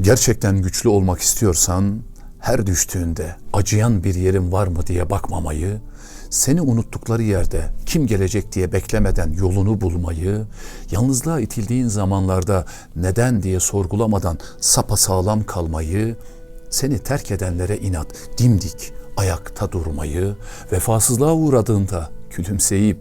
Gerçekten güçlü olmak istiyorsan her düştüğünde acıyan bir yerin var mı diye bakmamayı, seni unuttukları yerde kim gelecek diye beklemeden yolunu bulmayı, yalnızlığa itildiğin zamanlarda neden diye sorgulamadan sapasağlam kalmayı, seni terk edenlere inat, dimdik ayakta durmayı, vefasızlığa uğradığında gülümseyip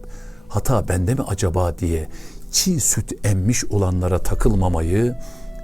hata bende mi acaba? diye çiğ süt emmiş olanlara takılmamayı,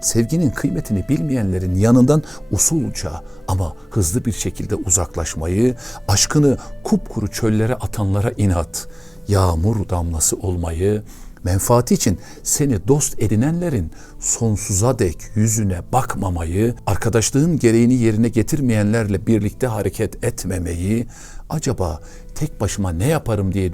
sevginin kıymetini bilmeyenlerin yanından usulca ama hızlı bir şekilde uzaklaşmayı, aşkını kupkuru çöllere atanlara inat, yağmur damlası olmayı, menfaati için seni dost edinenlerin sonsuza dek yüzüne bakmamayı, arkadaşlığın gereğini yerine getirmeyenlerle birlikte hareket etmemeyi, acaba tek başıma ne yaparım diye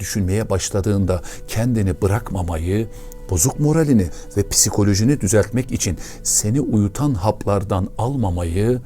düşünmeye başladığında kendini bırakmamayı, bozuk moralini ve psikolojini düzeltmek için seni uyutan haplardan almamayı,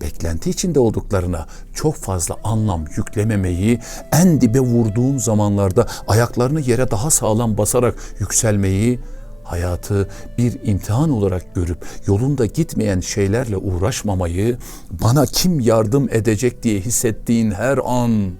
beklenti içinde olduklarına çok fazla anlam yüklememeyi, en dibe vurduğun zamanlarda ayaklarını yere daha sağlam basarak yükselmeyi, hayatı bir imtihan olarak görüp yolunda gitmeyen şeylerle uğraşmamayı, bana kim yardım edecek diye hissettiğin her an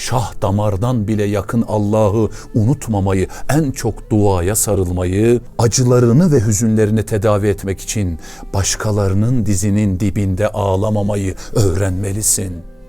şah damardan bile yakın Allah'ı unutmamayı, en çok duaya sarılmayı, acılarını ve hüzünlerini tedavi etmek için başkalarının dizinin dibinde ağlamamayı öğrenmelisin.''